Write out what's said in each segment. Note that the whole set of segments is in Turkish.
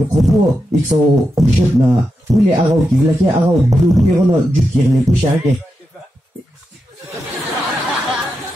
Yukupu ikso kushut na huli agaw kiglaki agaw blupi gono jukirli kushake.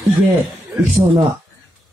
Ige ikso na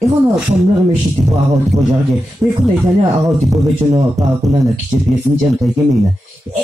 Egono pomlar meshi tipo agaw tipo jarge. Ekuna itania agaw tipo vechono pa kuna na kiche piesin jam ta kemina.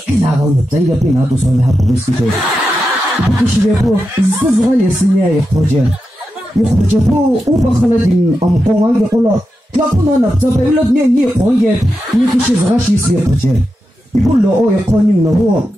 Ekna agaw na tanga pina to so na hapu veski to. Kushi vepo zizgali sinya ye hoja. yukhub jepu uba khala din am kongan ge kolo lapu na nap zape ulat nye nye kongye nye kishi zgashi isi ya kuche ibu lo o ya konyum na huo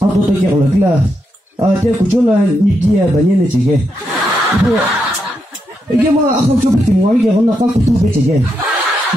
ato to kya kola kila te kucho la nidiya ba nye ne chege ibu ege ma akhav chobu ti mwari ge gona kak kutu be chege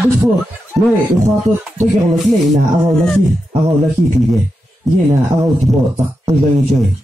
bishpo lo ya e to to kya kola ina agaw laki agaw laki kige ye na agaw tipo tak tibangin choy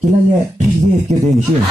kila nye pishbe kyo te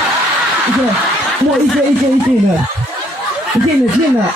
もういけいけいけいな。いけねついな。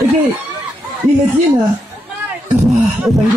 いけ、いけついな。カパ、おぱいでこ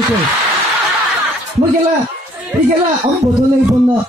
い。もういけら、いけら、あんぼとねいぽんの。ね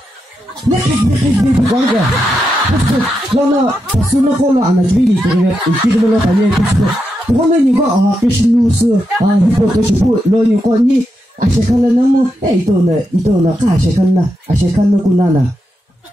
きききききこんか。この、パスのこのあなじみにいけるね。いけるものかね、パス。このにこ、あ、ペシヌース、あ、ひぽとしぽ、ろにこに、あしゃからなも、え、いとうな、いとうなか、あしゃかんな、あしゃかんのこなな。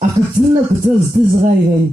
akıtın akıtın zıtız gayren.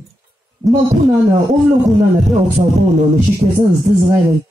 Man kunana, ovlo kunana pe oksa polo le şikesen zıtız gayren.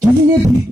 Gidine pi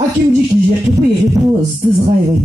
akimci ki yakıpı yakıpı zıtız gayren.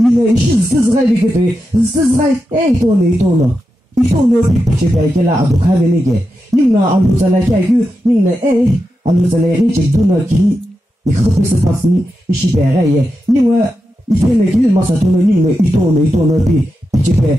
İle işi zıtız gayri gibi zıtız gay ey tonu itonu. İtonu pi piçe belgela abu kavenege. Ningna abu zalaka yu ningna ey abu zalaka çek duna ki yıkıpısı pasını işi bereye. Ningna İfene kilit masa tonu ningna itonu itonu pi piçe belgela